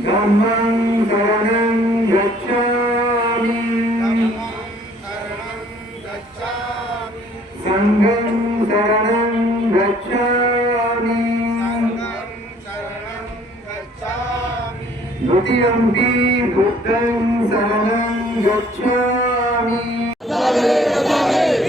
धर्मं शरणं गच्छामि सङ्गं शरणं गच्छामि द्वितीयम्पि बुद्धं शरणं गच्छामि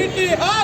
इतिहास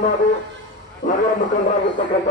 ಶಿವನಾಡು ನಗರ ಮುಖಂಡರಾಗಿರ್ತಕ್ಕಂಥ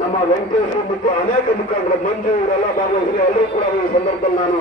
ನಮ್ಮ ವೆಂಕಟೇಶ್ವರ ಮತ್ತು ಅನೇಕ ಮುಖಂಡರು ಮಂಜು ಇವರೆಲ್ಲ ಭಾಗವಹಿಸಿ ಎಲ್ಲರೂ ಕೂಡ ಈ ಸಂದರ್ಭದಲ್ಲಿ ನಾನು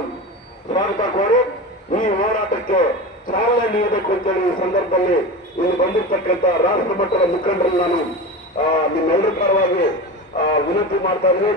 ಸ್ವಾಗತ ಕೋರಿ ಈ ಹೋರಾಟಕ್ಕೆ ಚಾಲನೆ ನೀಡಬೇಕು ಅಂತೇಳಿ ಈ ಸಂದರ್ಭದಲ್ಲಿ ಇಲ್ಲಿ ಬಂದಿರತಕ್ಕಂಥ ರಾಷ್ಟ್ರ ಮಟ್ಟದ ಮುಖಂಡರನ್ನು ನಾನು ನಿಮ್ಮೆಲ್ಲರ ಪರವಾಗಿ ವಿನಂತಿ ಮಾಡ್ತಾ ಇದ್ದೀನಿ.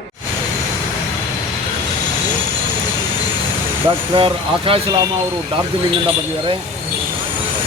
ಡಾಕ್ಟರ್ ಆಕಾಶ್ ಲಾಮ ಅವರು ಡಾರ್ಜಿಲಿಂಗಿಂದ ಬಂದಿದ್ದಾರೆ.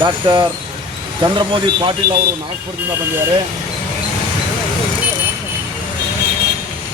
ಡಾಕ್ಟರ್ ಚಂದ್ರಮೋದಿ ಪಾಟೀಲ್ ಅವರು ನಾಗ್ಪುರದಿಂದ ಬಂದಿದ್ದಾರೆ.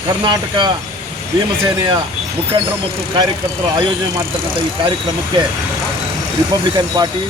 ಕರ್ನಾಟಕ ಭೀಮಸೇನೆಯ ಮುಖಂಡರು ಮತ್ತು ಕಾರ್ಯಕರ್ತರು ಆಯೋಜನೆ ಮಾಡ್ತಕ್ಕಂಥ ಈ ಕಾರ್ಯಕ್ರಮಕ್ಕೆ ರಿಪಬ್ಲಿಕನ್ ಪಾರ್ಟಿ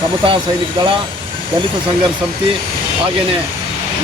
ಸಮತಾ ಸೈನಿಕ ದಳ, ದಲಿತ ಸಂಘರ್ಷ ಸಮಿತಿ ಹಾಗೆಯೇ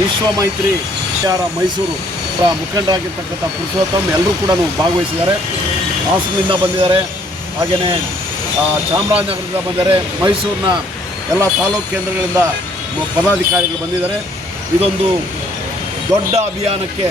ವಿಶ್ವ ಮೈತ್ರಿ ಶಾರ ಮೈಸೂರು ಮುಖಂಡರಾಗಿರ್ತಕ್ಕಂಥ ಪುರುಷೋತ್ತಮ್ ಎಲ್ಲರೂ ಕೂಡ ಭಾಗವಹಿಸಿದ್ದಾರೆ. ಹಾಸನದಿಂದ ಬಂದಿದ್ದಾರೆ. ಹಾಗೆಯೇ ಚಾಮರಾಜನಗರದಿಂದ ಬಂದಿದ್ದಾರೆ. ಮೈಸೂರಿನ ಎಲ್ಲ ತಾಲೂಕು ಕೇಂದ್ರಗಳಿಂದ ಪದಾಧಿಕಾರಿಗಳು ಬಂದಿದ್ದಾರೆ. ಇದೊಂದು ದೊಡ್ಡ ಅಭಿಯಾನಕ್ಕೆ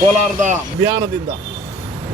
ಕೋಲಾರದ ಅಭಿಯಾನದಿಂದ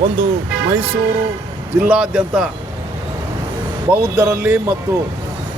ಒಂದು ಮೈಸೂರು ಜಿಲ್ಲಾದ್ಯಂತ ಬೌದ್ಧರಲ್ಲಿ ಮತ್ತು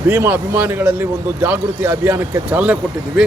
ಭೀಮ ಅಭಿಮಾನಿಗಳಲ್ಲಿ ಒಂದು ಜಾಗೃತಿ ಅಭಿಯಾನಕ್ಕೆ ಚಾಲನೆ ಕೊಟ್ಟಿದ್ದೀವಿ.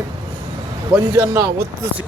ಪಂಜನ್ನು ಒತ್ತಿಸಿ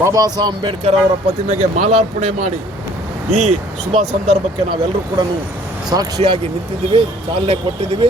ಬಾಬಾ ಸಾಹೇಬ್ ಅಂಬೇಡ್ಕರ್ ಅವರ ಪ್ರತಿಮೆಗೆ ಮಾಲಾರ್ಪಣೆ ಮಾಡಿ ಈ ಶುಭ ಸಂದರ್ಭಕ್ಕೆ ನಾವೆಲ್ಲರೂ ಕೂಡ ಸಾಕ್ಷಿಯಾಗಿ ನಿಂತಿದ್ದೀವಿ ಚಾಲನೆ ಕೊಟ್ಟಿದ್ದೀವಿ.